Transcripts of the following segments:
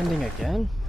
Ending again?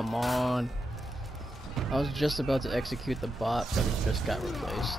Come on. I was just about to execute the bot, but it just got replaced.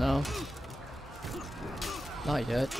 No. Not yet.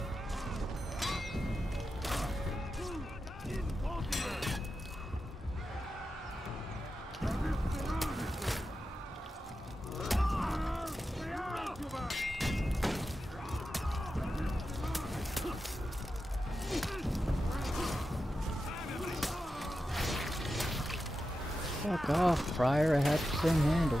Off, Prior. I had the same handle.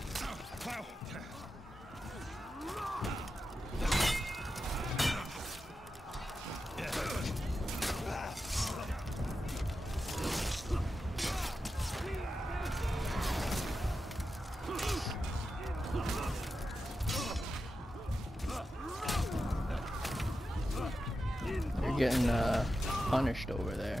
Getting uh, punished over there.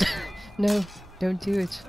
no, don't do it.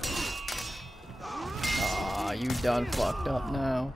Aw, you done fucked up now.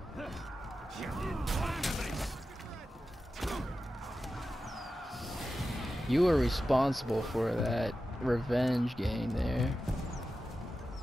You were responsible for that revenge game there.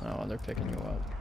Oh, they're picking you up.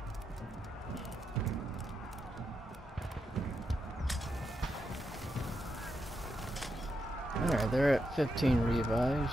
Alright, they're at 15 revives.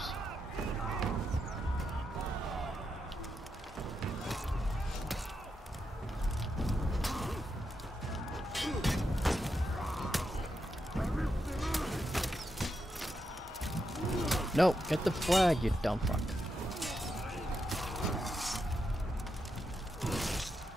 No, get the flag, you dumb fuck.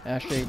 Actually,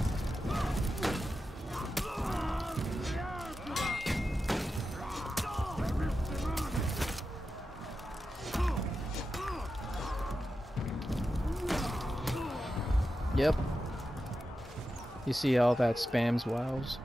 You see all that spams wows?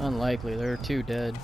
Unlikely, there are two dead.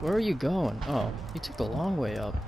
Where are you going? Oh, you took the long way up.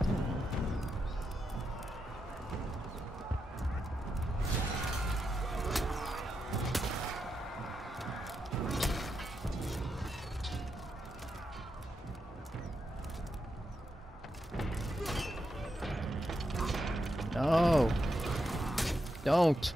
Don't.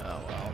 Oh well.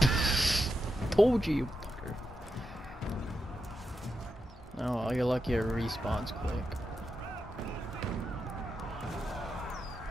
Told you, you fucker. Oh, well, you're lucky it respawns quick.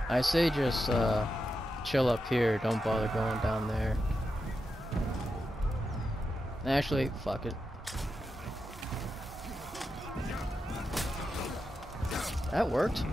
I say just uh, chill up here. Don't bother going down there. Actually, fuck it. That worked.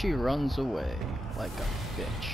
Rochi runs away like a bitch.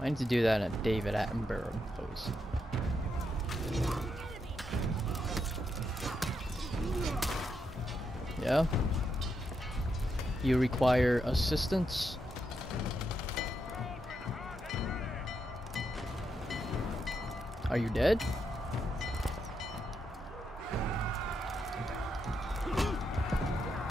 I need to do that in a David Attenborough pose. Yeah? You require assistance? Are you dead?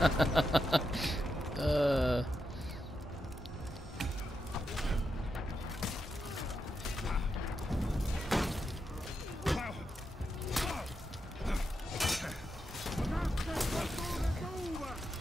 Uh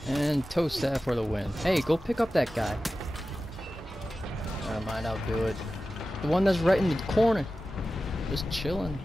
And toast staff for the win. Hey, go pick up that guy. Never mind, I'll do it. The one that's right in the corner. Just chilling.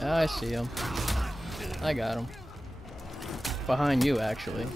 Ah, I see him. I got him. Behind you, actually.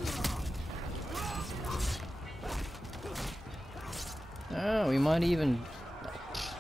Oh, we might even...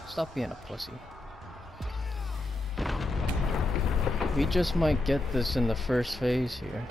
Stop being a pussy. We just might get this in the first phase here.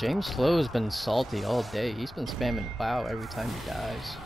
James Slow has been salty all day. He's been spamming WoW every time he dies.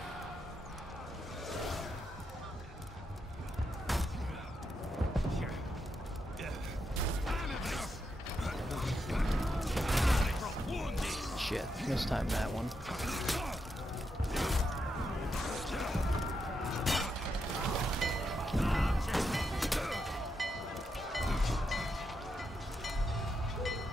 Shit, mistimed that one.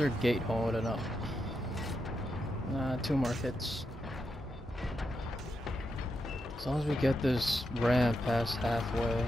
Her gate holding up? Nah, two more hits. As long as we get this ramp past halfway.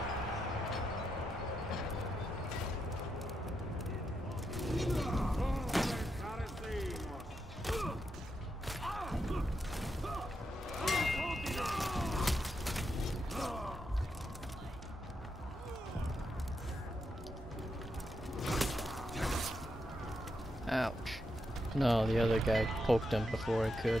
No, the other guy poked him before I could.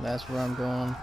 That's where I'm going.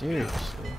Seriously.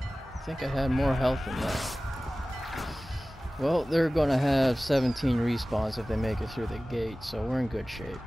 I think I had more health than that. Well, they're gonna have 17 respawns if they make it through the gate, so we're in good shape.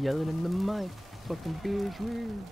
Yell it in the mic. Fucking bitch, weird.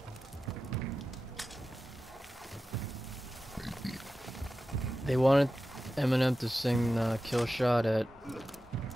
They wanted Eminem to sing uh, Kill Shot at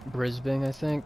Brisbane, I think.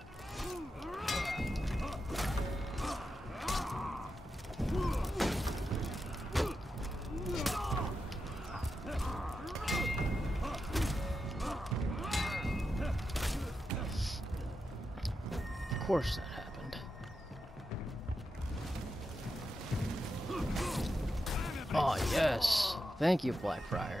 Thank you, Black Prior.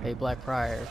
Hey, Blackfriar.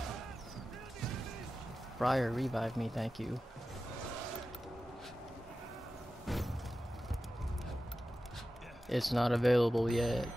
Prior, revive me, thank you. It's not available yet.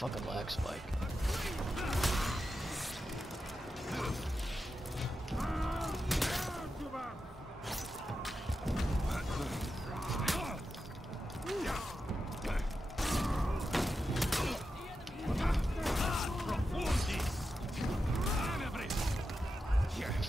Fucking lag spike.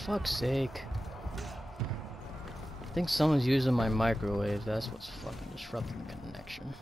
fuck's sake. I think someone's using my microwave. That's what's fucking disrupting the connection.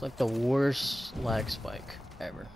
It's like the worst lag spike ever.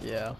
Yeah.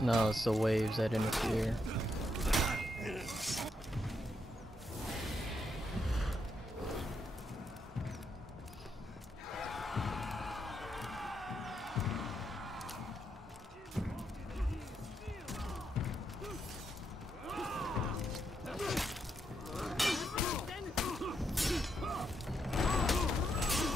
No, it's the waves that interfere.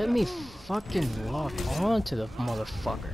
Let me fucking lock onto the motherfucker.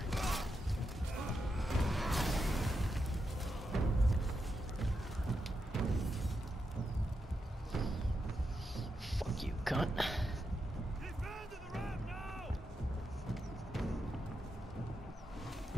Fuck you, cunt.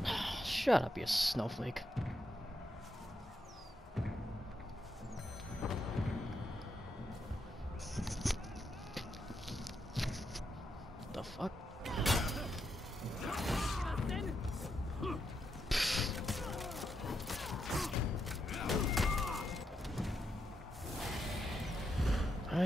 Shut up, you snowflake.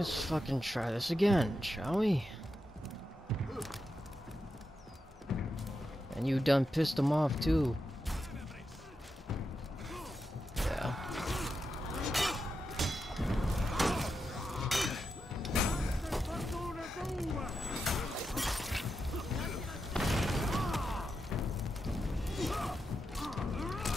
Let's fucking try this again, shall we? And you done pissed them off too.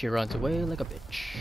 Rochi runs away like a bitch.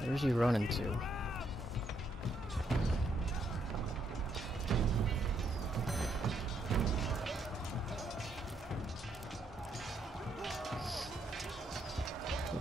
Where's he running to?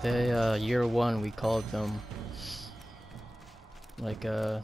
They, uh, year one, we called them like, uh,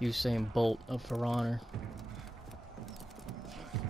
Usain Bolt of For Honor.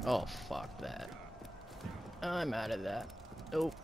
Oh, fuck that. I'm out of that. Nope.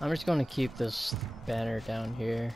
I'm just going to keep this banner down here.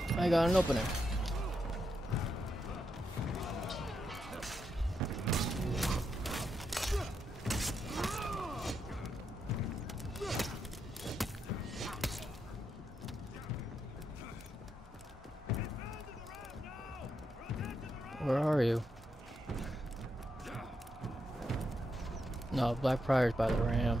Black Prior's by the ram.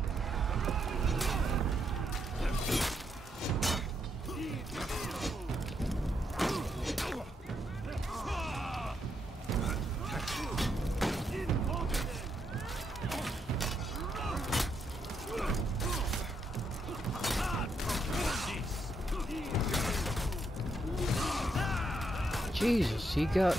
Jesus, he got...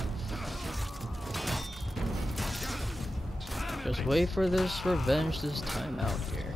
wait for this revenge this time out here.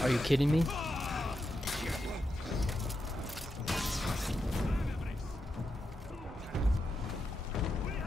Are you kidding me?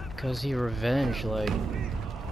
Because he revenged like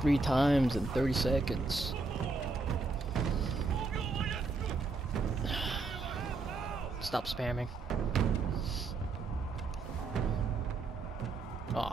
three times in 30 seconds. Stop spamming.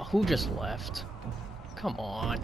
Who just left? Come on.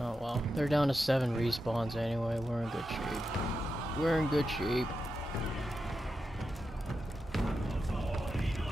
Oh well, they're down to seven respawns anyway. We're in good shape. We're in good shape.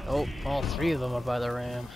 Oh, all three of them are by the ram.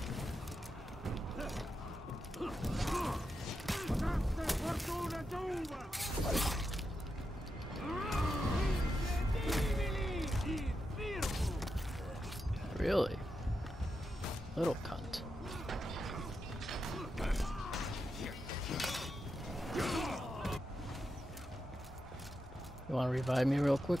Revive me real quick?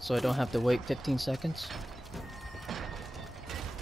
So I don't have to wait 15 seconds?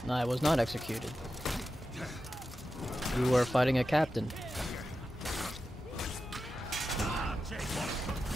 No, I was not executed. You were fighting a captain.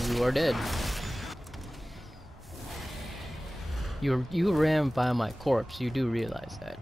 You are dead. You you ran by my corpse. You do realize that.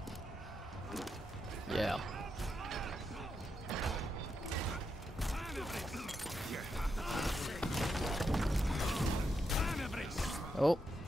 Yeah.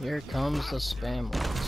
Here comes the spam ones.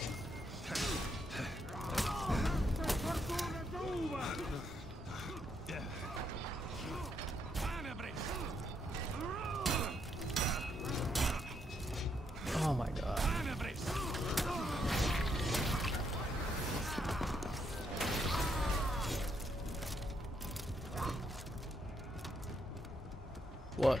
What?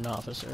An officer.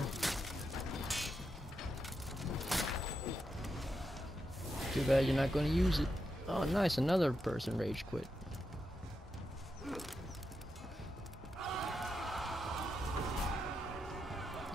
Too bad you're not going to use it. Oh, nice. Another person rage quit.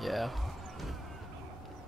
Yeah.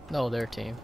No, their team.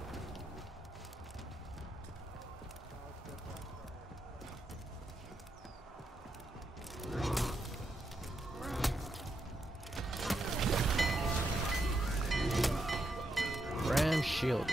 Shield.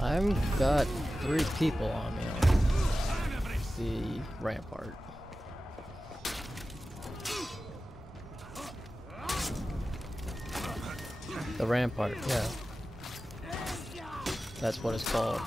I've got three people on me on the rampart. The rampart, yeah. That's what it's called.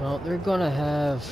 Well, they're gonna have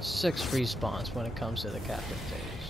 six respawns when it comes to the captive phase.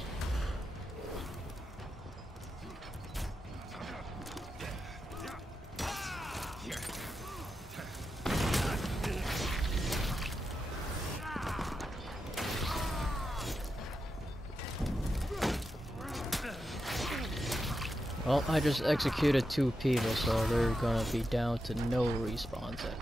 Well, I just executed two people, so they're gonna be down to no respawns at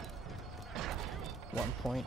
one point.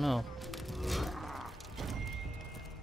Don't know.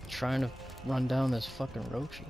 Trying to run down this fucking Rochi.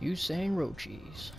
Usain Rochis.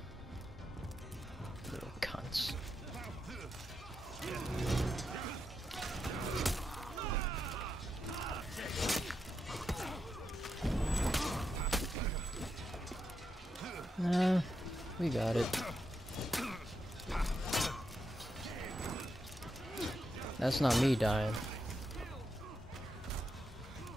That's not me dying.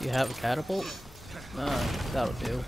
You have a catapult? Uh, that'll do.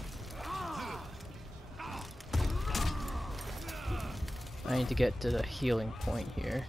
I need to get to the healing point here.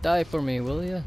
Die for me, will ya?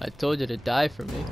I told you to die for me.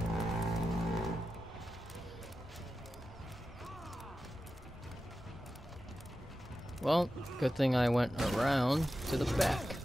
Well, good thing I went around to the back.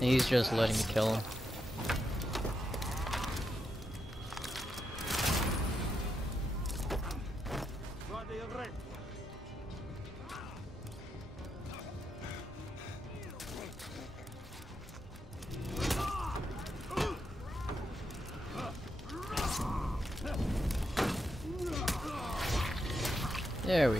He's just letting me kill him.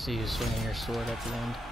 See you swinging your sword at the end.